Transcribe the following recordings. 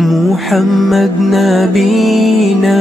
محمد نبينا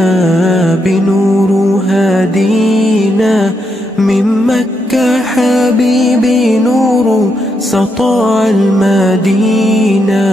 بنور هادينا من مكة حبيبي نور سطاع المدينة.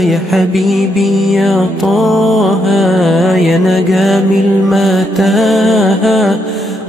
يا حبيبي يا طه يا نجام المتاهة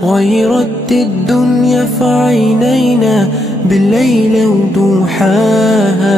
غيرت الدنيا في عينينا بالليل ودوحاها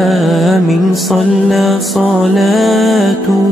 من صلى صلاته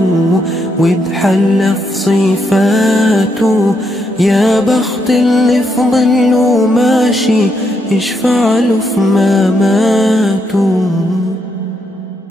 واتحلى في صفاته يا بخت اللي في ظله ماشي يشفع له في مماته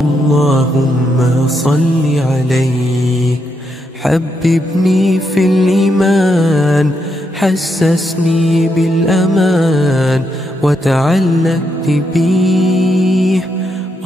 اللهم صل عليك حببني في الإيمان. حسسني بالأمان وتعلقت بيه.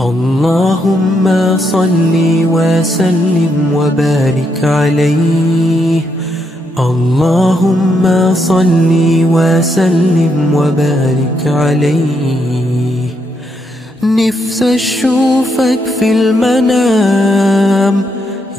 اللهم صل وسلم وبارك عليه. اللهم صل وسلم وبارك عليه. نفسي اشوفك في المنام.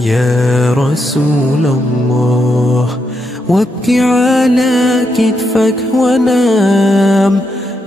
يا رسول الله. وابكي على كتفك وانام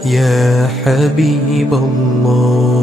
يا حبيب الله.